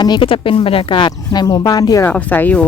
อันนี้ก็จะเป็นบรรยากาศในหมู่บ้านที่เราอาศัยอยู่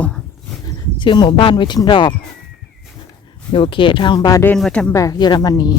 ชื่อหมู่บ้านวิทินดอร์ฟอยู่เขตทางบาเดนวัตเทมเบิร์กเยอรมนี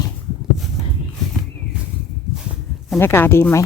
บรรยากาศดีไหม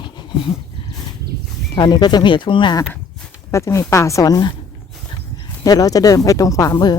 ตอนนี้ก็จะมีทุ่งนา ก็จะมีป่าสน เดี๋ยวเราจะเดินไปตรงขวามือ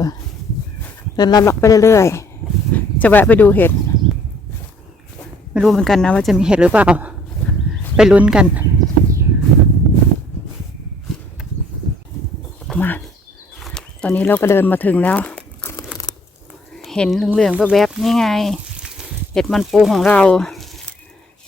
เดินลัดเลาะไปเรื่อยๆ จะแวะไปดูเห็ด ไม่รู้เหมือนกันนะว่าจะมีเห็ดหรือเปล่า ไปลุ้นกัน มา ตอนนี้เราก็เดินมาถึงแล้ว เห็นเหลืองๆแวบๆนี่ไง เห็ดมันปูของเรา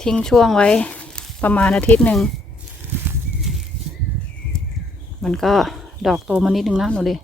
ทิ้งช่วงไว้ประมาณอาทิตย์หนึ่ง มันก็ดอกโตมานิดนึงนะหนูดิ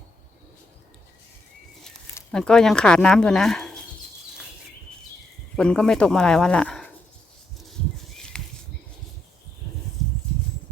มันก็ยังขาดน้ำอยู่นะ ฝนก็ไม่ตกมาหลายวันละ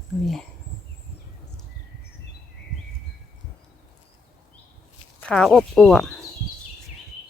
ดูดิ ขาวอบอวบ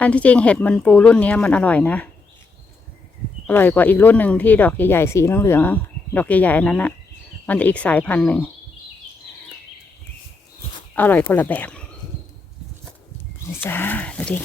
อันที่จริงเห็ดมันปูรุ่นนี้มันอร่อยนะ อร่อยกว่าอีกรุ่นหนึ่งที่ดอกใหญ่ๆสีเหลืองๆดอกใหญ่ๆนั้นอะมันจะอีกสายพันธุ์หนึ่งอร่อยคนละแบบนี่จ้าดูดิ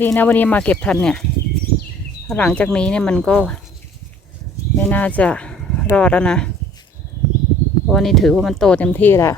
ดีนะวันนี้มาเก็บทันเนี่ย หลังจากนี้เนี่ยมันก็ไม่น่าจะรอดแล้วนะ ราะว่านี่ถือว่ามันโตเต็มที่แล้ว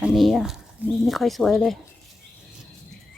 อันนี้อะอันนี้ไม่ค่อยสวยเลย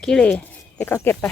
ขี้เลยแต่ก็เก็บไป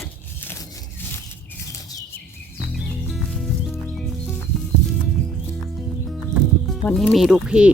วันนี้มีลูกพี่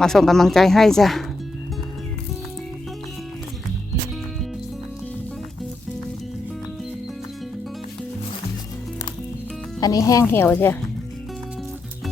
มาส่งกำลังใจให้จ้ะ อันนี้แห้งเหี่ยวใช่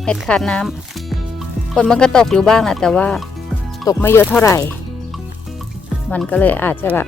เห็ดขาดน้ำฝนมันก็ตกอยู่บ้างนะแต่ว่าตกไม่เยอะเท่าไหร่ มันก็เลยอาจจะแบบ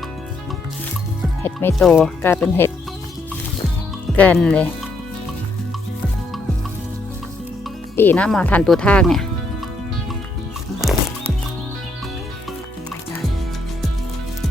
เห็ดไม่โตกลายเป็นเห็ดเกินเลยดีนะมาทันตัวทากเนี่ย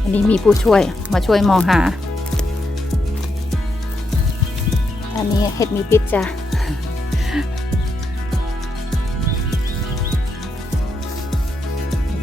อันนี้มีผู้ช่วยมาช่วยมองหา อันนี้เห็ดมีพิษจ้ะ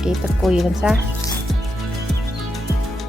โอเคตะกุยกันซะ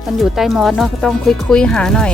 มันอยู่ใต้มอสเนาะก็ต้องคุยๆหาหน่อย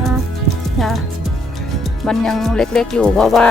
นะนะมันยังเล็กๆอยู่เพราะว่า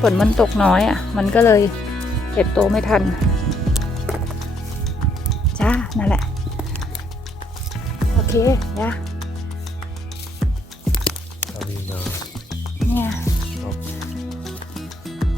ฝนมันตกน้อยอะ่ะ มันก็เลยเก็บโตไม่ทัน จ้า นั่นแหละ โอเคจ้า Alina. เนี่ยครับ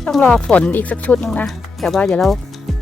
ต้องรอฝนอีกสักชุดนึงนะแต่ว่าเดี๋ยวเรา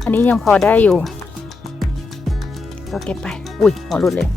อันนี้ยังพอได้อยู่ ก็เก็บไป อุ้ยหัวหลุดเลย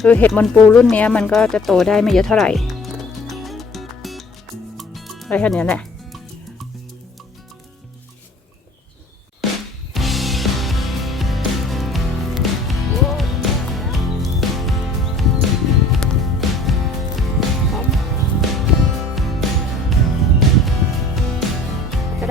คือเห็ดมันปูรุ่นนี้มันก็จะโตได้ไม่เยอะเท่าไหร่ไว้แค่เนี้ยแหละ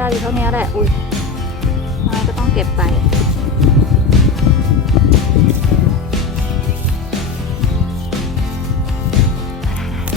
อยู่เท่านี้แหละ อุ้ยไม้ก็ต้องเก็บไป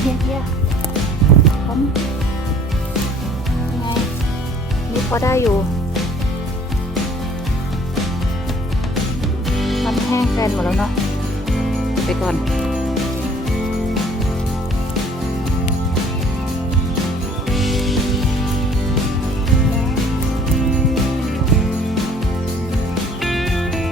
เยี่ยเยี่ยผมยังไงนี่พอได้อยู่ มันแห้งแกนหมดแล้วเนาะ ไปก่อน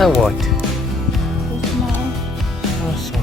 A what? Awesome.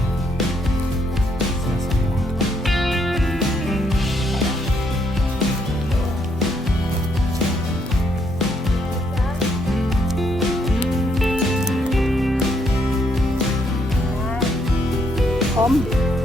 Home.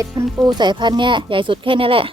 ห็ดพันปูสายพันธุ์เนี้ยใหญ่สุดแค่นี้แหละ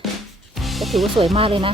ก็ถือว่าสวยมากเลยนะ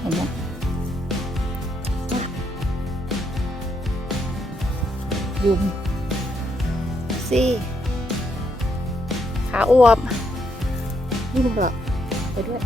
เห็นไหมยุงซี่ ขาอวบ นี่มึงเหรอไปด้วย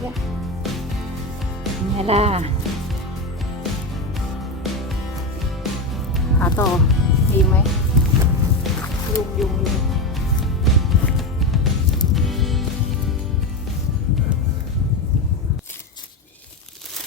เนี่ยไงล่ะหาต่อ ดีไหมยุงยุงยุง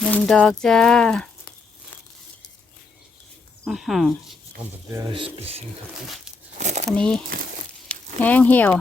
หนึ่งดอกจ้า อือหืออันนี้แห้งเหี่ยว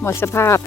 หมดสภาพ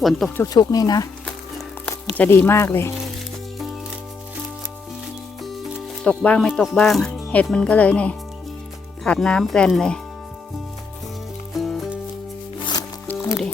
ฝนตกชุกๆนี่นะ มันจะดีมากเลย ตกบ้างไม่ตกบ้าง เห็ดมันก็เลยเนี่ยขาดน้ำแกลนเลยดูดิ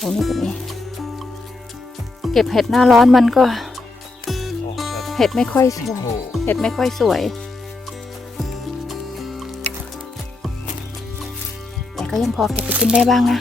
ตรงนี้ก็มีเก็บเห็ดหน้าร้อนมันก็ เห็ดไม่ค่อยสวย เห็ดไม่ค่อยสวย แต่ก็ยังพอเก็บไปกินได้บ้างนะ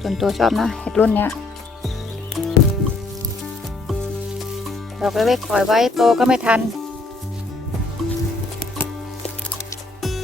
ส่วนตัวชอบนะเห็ดรุ่นเนี้ยดอกเล็กๆปล่อยไว้โตก็ไม่ทัน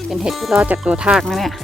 เป็นเห็ดที่รอดจากตัวทากนะเนี่ย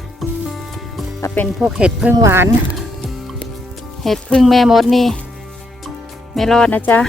ถ้าเป็นพวกเห็ดพึ่งหวาน เห็ดพึ่งแม่มดนี่ ไม่รอดนะจ๊ะ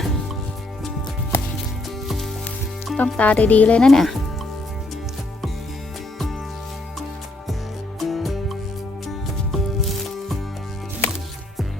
ต้องตาดีๆเลยนะเนี่ย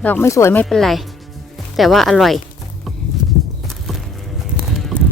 ดอกไม่สวยไม่เป็นไร แต่ว่าอร่อย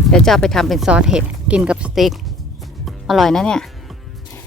เดี๋ยวจะเอาไปทำเป็นซอสเห็ดกินกับสเต็กอร่อยนะเนี่ย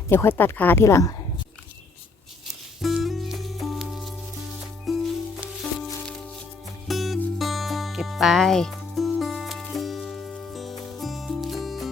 เดี๋ยวค่อยตัดขาที่หลังเก็บไป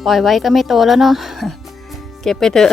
ปล่อยไว้ก็ไม่โตแล้วเนาะเก็บไปเถอะ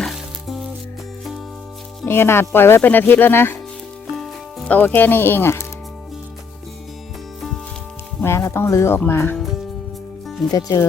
นี่ขนาดปล่อยไว้เป็นอาทิตย์แล้วนะ โตแค่นี้เองอะ่ะ แม้เราต้องลื้อออกมา ถึงจะเจอ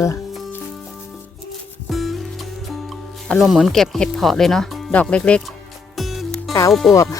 อารมณ์เหมือนเก็บเห็ดเพาะเลยเนาะดอกเล็กๆขาวอวบๆ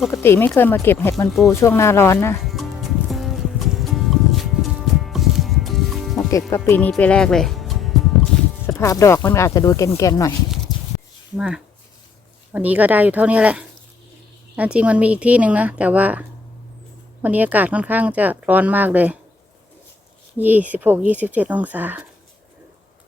ปกติไม่เคยมาเก็บเห็ดมันปูช่วงหน้าร้อนนะมาเก็บก็ปีนี้ไปแรกเลย สภาพดอกมันอาจจะดูแก่นๆหน่อย มา วันนี้ก็ได้อยู่เท่านี้แหละ จริงมันมีอีกที่หนึ่งนะ แต่ว่า วันนี้อากาศค่อนข้างจะร้อนมากเลย ยี่สิบหกยี่สิบเจ็ดองศา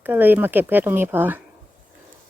ก็เลยมาเก็บแค่ตรงนี้พอ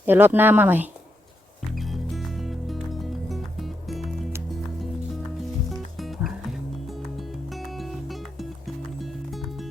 เดี๋ยวรอบหน้ามาใหม่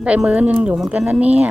ได้มื้อนึงอยู่เหมือนกันนะเนี่ย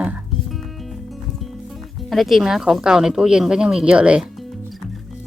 อันนี้จริงนะ ของเก่าในตู้เย็นก็ยังมีเยอะเลย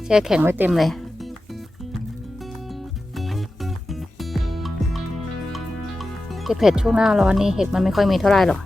แช่แข็งไว้เต็มเลย ก็บเห็ดช่วงหน้าร้อนนี่เห็ดมันไม่ค่อยมีเท่าไหร่หรอก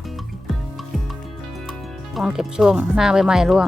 ต้องเก็บช่วงหน้าใบไม้ร่วง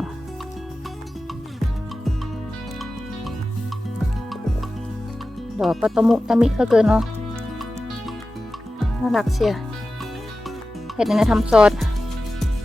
ดอกก็ตมุตะมิเหลือเกินเนาะน่ารักเชียเห็ดนี่นะทำซอส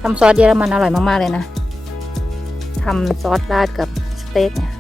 ทำซอสเยอรมันอร่อยมาก ๆ เลยนะทำซอสราดกับสเต็กเนี่ย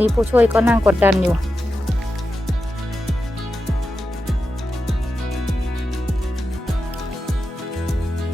มีผู้ช่วยก็นั่งกดดันอยู่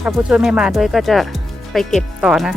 ถ้าผู้ช่วยไม่มาด้วยก็จะไปเก็บต่อนะ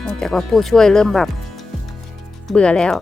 เนื่องจากว่าผู้ช่วยเริ่มแบบเบื่อแล้ว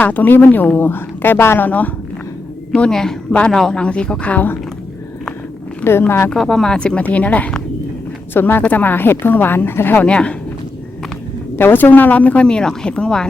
ป่าตรงนี้มันอยู่ใกล้บ้านเราเนาะนู่นไง บ้านเราหลังสีขาวๆเดินมาก็ประมาณสิบนาทีนั่นแหละ ส่วนมากก็จะมาเห็ดพึ่งหวานแถวๆเนี้ยแต่ว่าช่วงหน้าร้อนไม่ค่อยมีหรอกเห็ดพึ่งหวาน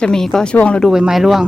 จะมีก็ช่วงฤดูใบไม้ร่วง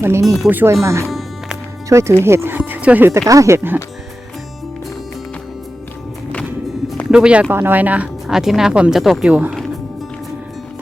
วันนี้มีผู้ช่วยมา ช่วยถือเห็ด ช่วยถือตะกร้าเห็ดดูพยากรณ์เอาไว้นะ อาทิตย์หน้าฝนจะตกอยู่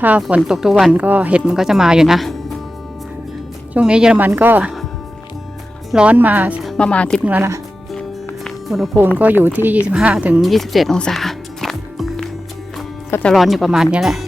ถ้าฝนตกทุกวันก็เห็ดมันก็จะมาอยู่นะ ช่วงนี้เยอรมันก็ร้อนมาประมาณอาทิตย์นึงแล้วนะอุณหภูมิก็อยู่ที่ 25 ถึง 27 องศา ก็จะร้อนอยู่ประมาณนี้แหละ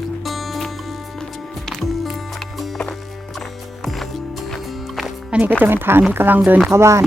อันนี้ก็จะเป็นทางที่กำลังเดินเข้าบ้าน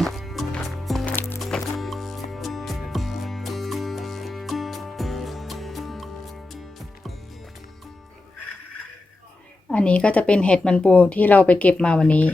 อันนี้ก็จะเป็นเห็ดมันปูที่เราไปเก็บมาวันนี้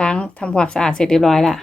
ล้างทำความสะอาดเสร็จเรียบร้อยละ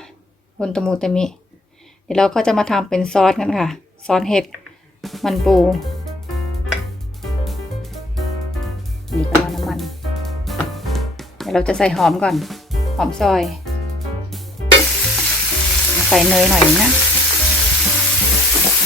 บนตะมูตะมิ เดี๋ยวเราก็จะมาทำเป็นซอสกันค่ะ ซอสเห็ดมันปู นี่ก็น้ำมัน เดี๋ยวเราจะใส่หอมก่อน หอมซอย ใส่เนยหน่อยนึงนะ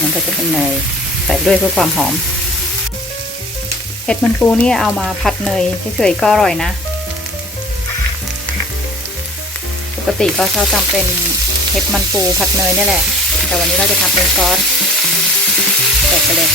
มันก็จะเป็นเนย ใส่ด้วยเพื่อความหอม ห็ดมันปูนี่เอามาผัดเนยเฉยๆก็อร่อยนะ ปกติก็ชอบทำเป็นเห็ดมันปูผัดเนยนี่แหละ แต่วันนี้เราจะทำเป็นซอสใส่ไปเลย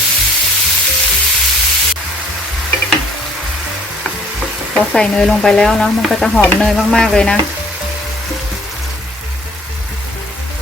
พอใส่เนยลงไปแล้วเนาะมันก็จะหอมเนยมากๆเลยนะ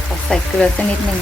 ขอใส่เกลือสักนิดหนึ่ง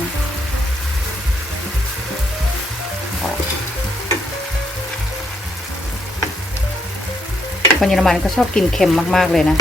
คนเยอรมันก็ชอบกินเค็มมาก ๆ เลยนะ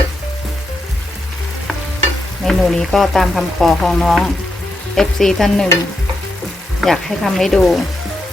เมนูนี้ก็ตามคำขอของน้อง FC ท่านหนึ่ง อยากให้ทำให้ดู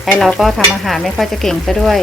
ไอเราก็ทำอาหารไม่ค่อยจะเก่งซะด้วย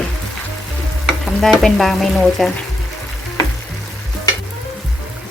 ทำได้เป็นบางเมนูจ้ะ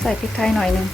ใส่พริกไทยหน่อยหนึง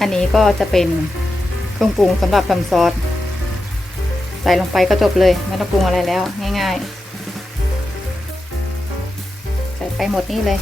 อันนี้ก็จะเป็นเครื่องปรุงสำหรับทำซอสใส่ลงไปก็จบเลย ไม่ต้องปรุงอะไรแล้วง่าย ๆ ไปหมดนี่เลย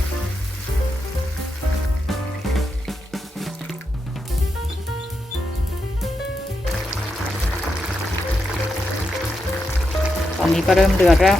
ตอนนี้ก็เริ่มเดือดแล้ว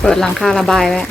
เปิดหลังคาระบายไว้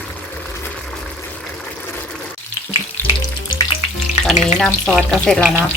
ตอนนี้น้ำซอสก็เสร็จแล้วเนาะ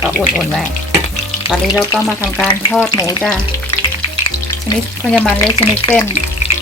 ก็อุ่นๆไว้ ตอนนี้เราก็มาทำการทอดหมูจ้ะชนิดคนยามันเล็กชนิดเส้น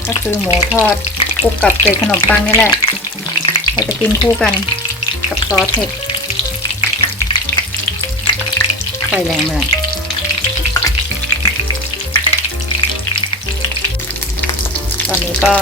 ก็คือหมูทอดคลุกกับเกล็ดขนมปังนี่แหละ เราจะกินคู่กันกับซอสเห็ดไฟแรงเลยตอนนี้ก็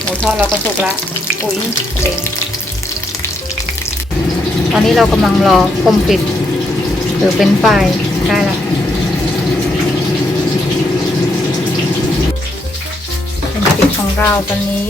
หมูทอดเราก็สุกละปุ๋ยเองตอนนี้เรากำลังรอคมปิด รือเป็นไฟใกล้ละเป็นปิดของเราตอนนี้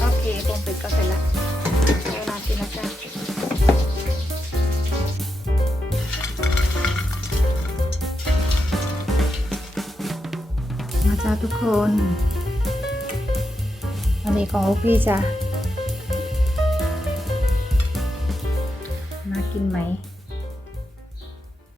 โอเคคมปิดก็เสร็จแล้วเวลากินแล้วจ้ามาจ้าทุกคนอันนี้ของลูกพี่จ้า